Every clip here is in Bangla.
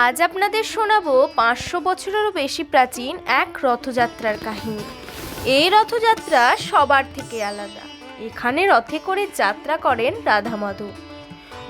আজ আপনাদের শোনাবো পাঁচশো বছরেরও বেশি প্রাচীন এক রথযাত্রার কাহিনী। এই রথযাত্রা সবার থেকে আলাদা। এখানে রথে করে যাত্রা করেন রাধা মাধব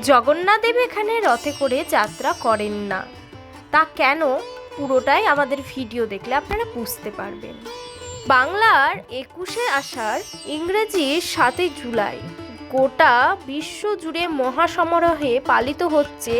জগন্নাথদেব এখানে রথে করে যাত্রা করেন না। তা কেন? পুরোটাই আমাদের ভিডিও দেখলে আপনারা বুঝতে পারবেন। বাংলার একুশে আষাঢ় ইংরেজির সাতই জুলাই। গোটা বিশ্ব জুড়ে মহাসমারোহে পালিত হচ্ছে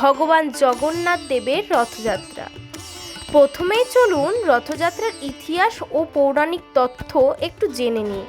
ভগবান জগন্নাথ দেবের রথযাত্রা। প্রথমেই চলুন রথযাত্রার ইতিহাস ও পৌরাণিক তথ্য একটু জেনে নিই।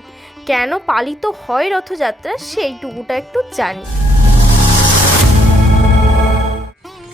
কেন পালিত হয় রথযাত্রা সেইটুকুটা একটু জানি।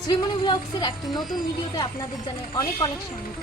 শ্রীমণি ব্লগসের একটি নতুন ভিডিওতে আপনাদের জানাই অনেক অনেক স্বাগত।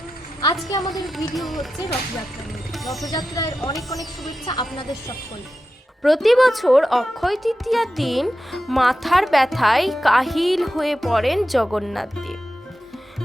আজকে আমাদের ভিডিও হচ্ছে রথযাত্রা নিয়ে। রথযাত্রার অনেক অনেক শুভেচ্ছা আপনাদের সকল প্রতি বছর অক্ষয় তৃতীয়ার দিন মাথার ব্যথায় কাহিল হয়ে পড়েন জগন্নাথ দেব।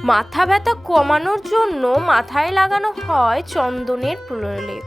মাথা ব্যথা কমানোর জন্য মাথায় লাগানো হয় চন্দনের প্রলেপ।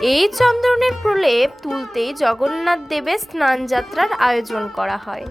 এই চন্দনের প্রলেপ তুলতেই জগন্নাথ দেবের স্নান যাত্রার আয়োজন করা হয়।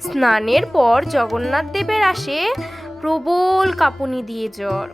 স্নানের পর জগন্নাথ দেবের আসে প্রবল কাঁপুনি দিয়ে জ্বর।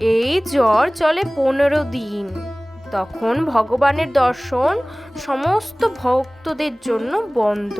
এই জ্বর চলে পনেরো দিন। তখন ভগবানের দর্শন সমস্ত ভক্তদের জন্য বন্ধ।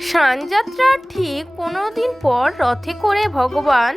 সানযাত্রার ঠিক পনেরো দিন পর রথে করে ভগবান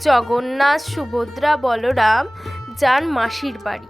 জগন্নাথ, সুভদ্রা, বলরাম যান মাসির বাড়ি।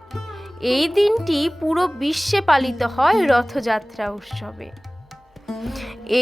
এই দিনটি পুরো বিশ্বে পালিত হয় রথযাত্রা উৎসবে।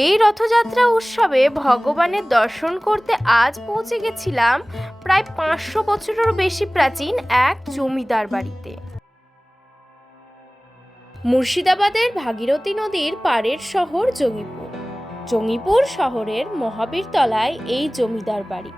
এই রথযাত্রা উৎসবে ভগবানের দর্শন করতে আজ পৌঁছে গেছিলাম প্রায় পাঁচশো বছরের বেশি প্রাচীন এক জমিদার বাড়িতে। মুর্শিদাবাদের ভাগীরথী নদীর পাড়ের শহর জঙ্গিপুর। জঙ্গিপুর শহরের মহাবীর তলায় এই জমিদার বাড়ি,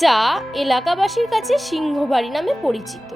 যা এলাকাবাসীর কাছে সিংহবাড়ি নামে পরিচিত।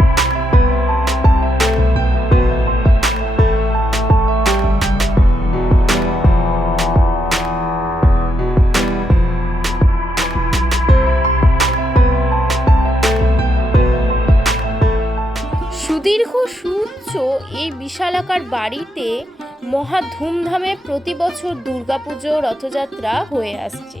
এই বিশালাকার বাড়িতে মহা ধুমধামে প্রতি বছর দুর্গাপুজো, রথযাত্রা হয়ে আসছে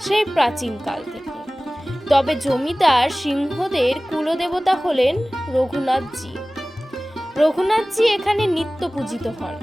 সেই প্রাচীনকাল থেকে। তবে জমিদার সিংহদের কুলদেবতা হলেন রঘুনাথজি। রঘুনাথজি এখানে নিত্য পূজিত হন।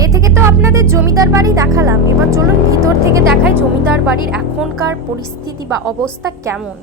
বাইরে থেকে তো আপনাদের জমিদার বাড়ি দেখালাম। এবার চলুন ভিতর থেকে দেখাই জমিদার বাড়ির এখনকার পরিস্থিতি বা অবস্থা কেমন।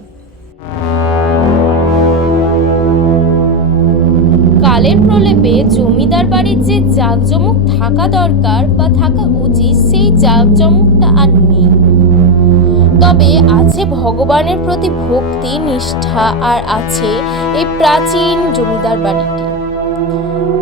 কালের প্রলেপে জমিদার বাড়ির যে জাঁকজমক থাকা দরকার বা থাকা উচিত, সেই জাঁকজমকটা আর নেই। তবে আছে ভগবানের প্রতি ভক্তি, নিষ্ঠা আর আছে এই প্রাচীন জমিদার বাড়িটি।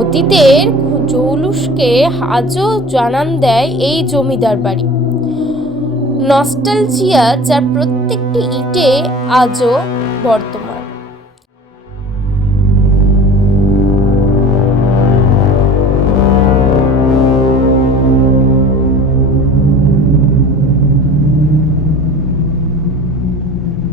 অতীতের জৌলুসকে আজও জানান দেয় এই জমিদার বাড়ি। নস্টালজিয়া যার প্রত্যেকটি ইটে আজও বর্তমান।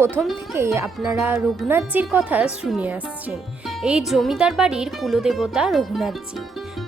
প্রথম থেকেই আপনারা রঘুনাথজির কথা শুনে আসছেন। এই জমিদার বাড়ির কুলদেবতা রঘুনাথজি।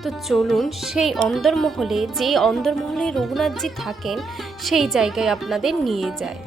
তো চলুন সেই অন্দরমহলে যে অন্দরমহলে রঘুনাথজি থাকেন, সেই জায়গায় আপনাদের নিয়ে যায়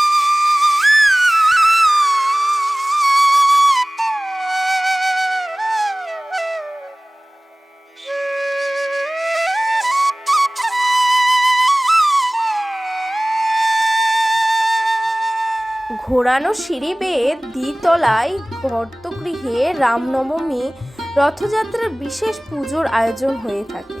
ঘোরানো সিঁড়ি বেয়ে দ্বিতলায় গর্তগৃহে রামনবমী রথযাত্রার বিশেষ পুজোর আয়োজন হয়ে থাকে।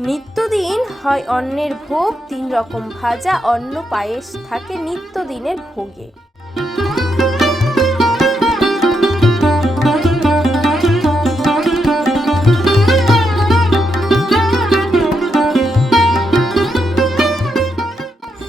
নিত্যদিন হয় অন্নের ভোগ, তিন রকম ভাজা, অন্ন, পায়েস থাকে নিত্যদিনের ভোগে।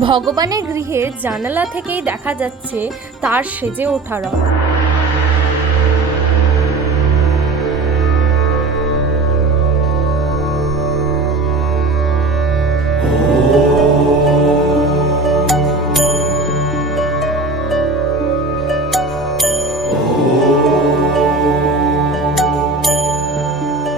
ভগবানের জানালা থেকেই দেখা যাচ্ছে তার সেজে ওঠা রথ।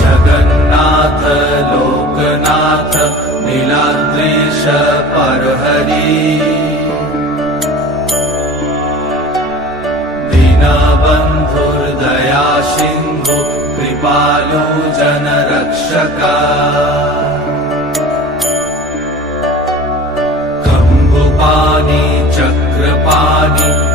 जगन्नाथ। लोकनाथ नीलाद्रीश परहरी। दीनबन्धुर्दया सिन्धु कृपालु जनरक्षका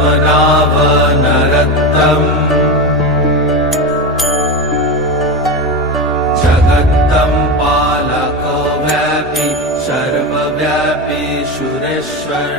पद्मनाभ नरत्तम् जगत्तं पालको व्यापि सर्वव्यापी सुरेश्वर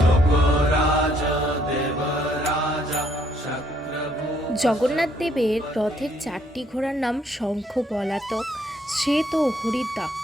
লোকরাজ দেবরাজা শক্রভূ জগন্নাথ দেবের রথের চারটি ঘোড়ার নাম শঙ্খ পলাতক শ্বেত ও হরিদাক্ষ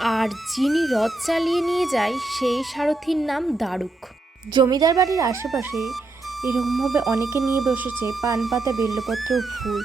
আর যিনি রথ চালিয়ে নিয়ে যায়, সেই সারথীর নাম দারুক। জমিদার বাড়ির আশেপাশে এরকমভাবে অনেকে নিয়ে বসেছে পান পাতা, বেল্লপত্র, ফুল,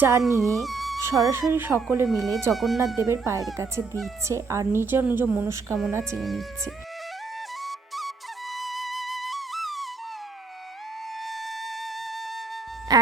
যা নিয়ে সরাসরি সকলে মিলে জগন্নাথ দেবের পায়ের কাছে দিচ্ছে আর নিজ নিজ মনস্কামনা চেয়ে নিচ্ছে।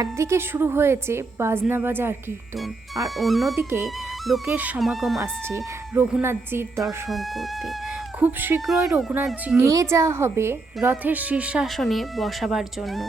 একদিকে শুরু হয়েছে বাজনা বাজার কীর্তন আর অন্যদিকে লোকের সমাগম আসছে রঘুনাথজির দর্শন করতে। খুব শীঘ্রই রঘুনাথজি নিয়ে যাওয়া হবে রথের শীর্ষাসনে বসাবার জন্য।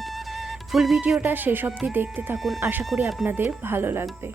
ফুল ভিডিওটা শেষ অবধি দেখতে থাকুন। আশা করি আপনাদের ভালো লাগবে।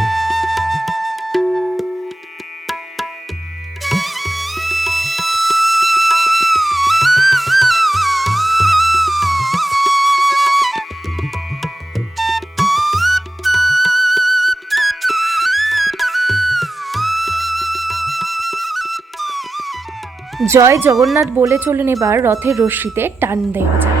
জয় জগন্নাথ বলে চলুন এবার রথের রশ্মিতে টান দেওয়া যায়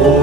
Oh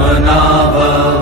पद्मनाभ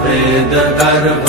वेदगर्भ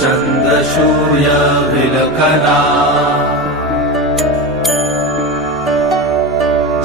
चन्द्रसूर्य विलकना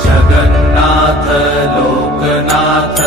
जगन्नाथ लोकनाथ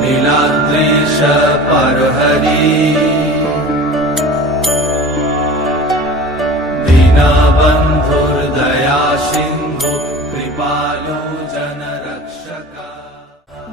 नीलाद्रीश परहरी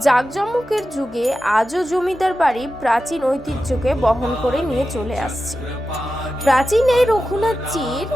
জাকজমকের যুগে আজও জমিদার বাড়ি প্রাচীন ঐতিহ্যকে বহন করে নিয়ে চলে আসছে। প্রাচীন এই রঘুনাথজির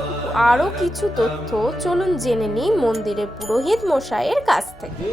আরও কিছু তথ্য চলুন জেনে নিই মন্দিরের পুরোহিত মশাইয়ের কাছ থেকে।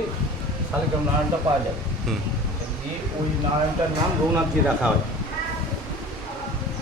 নারায়ণটা পাওয়া যাবে ওই নারায়ণটার নাম রঘুনাথজি রাখা হয়।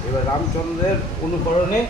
এবার রামচন্দ্রের অনুকরণে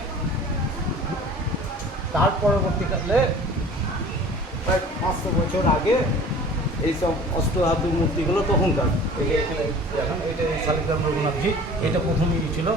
তার পরবর্তীকালে প্রায় পাঁচশো বছর আগে এইসব অষ্টধাতু মূর্তিগুলো তখনকার। এখানে এটা শালিগ্রাম রঘুনাথজি এটা প্রথমেই ছিল।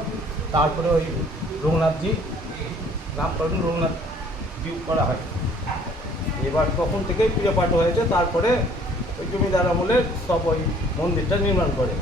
তারপরে ওই রঘুনাথজি নামকরণ রঘুনাথজি করা হয়। এবার তখন থেকেই পূজা পাঠ হয়েছে তারপরে ওই জমিদার আমলে সব ওই মন্দিরটা নির্মাণ করে।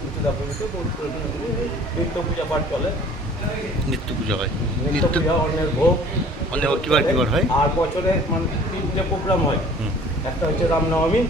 পুজোতে নিত্য পূজা পাঠ চলে। নিত্য পুজো হয়। নিত্য পূজা অন্যের ভোগ। কিবার কিবার হয়? আর বছরে মানে তিনটে প্রোগ্রাম হয়। একটা হচ্ছে রামনবমী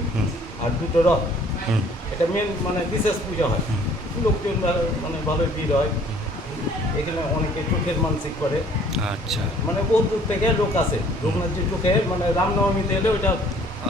আর দুটো রথ। এটা মেন মানে বিশেষ পূজা হয়। লোকজন মানে ভালোই ভিড় হয়। এখানে অনেকে চোখের মানসিক করে। আচ্ছা। মানে বহু দূর থেকে লোক আসে। রঘুনাথজির চোখে মানে রামনবমীতে এলে ওইটা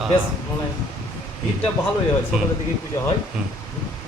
বেশ মানে ভিড়টা ভালোই হয়। সকালের দিকে পুজো হয়।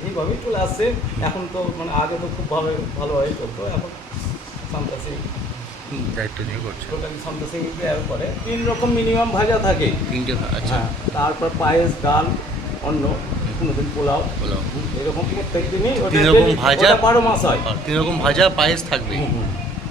এইভাবেই চলে আসছে। এখন তো মানে আগে তো খুব ভালো ভালো হয় চলতো এখন হুম, দায়িত্ব নিয়ে করছে। টোটালি করে তিন রকম মিনিমাম ভাজা থাকে। তিনটে আচ্ছা। হ্যাঁ তারপর পায়েস ডাল অন্ন কোনোদিন পোলাও। পোলাও। এরকম প্রত্যেক দিনই তিন রকম ভাজা? বারো মাস হয়। আর তিন রকম ভাজা পায়েস থাকবে।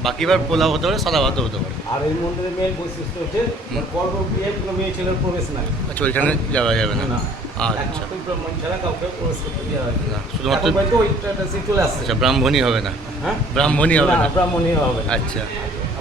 বাকিবার পোলাও হতে পারে সাদা ভাতও হতে পারে। আর এই মন্দিরের মেন বৈশিষ্ট্য হচ্ছে গর্ভ বিয়ে কোনো মেয়ে ছেলের প্রবেশ নাই। আচ্ছা ওইখানে যাওয়া যাবে না? আচ্ছা। ব্রাহ্মণ ছাড়া কাউকে প্রবেশ করতে দেওয়া হয় না, শুধুমাত্র- পর্যন্ত চলে আসছে। আচ্ছা ব্রাহ্মণই হবে না। হ্যাঁ? ব্রাহ্মণই হবে না। ব্রাহ্মণই হবে না। আচ্ছা।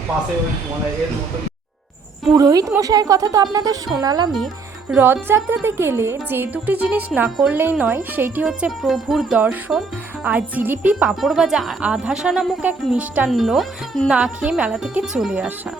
মানে পুরোহিত মশাইয়ের কথা তো আপনাদের শোনালামই। রথযাত্রাতে গেলে যে দুটি জিনিস না করলেই নয় সেটি হচ্ছে প্রভুর দর্শন আর জিলিপি পাঁপড় বাজা আধাসা নামক এক মিষ্টান্ন না খেয়ে মেলা থেকে চলে আসা।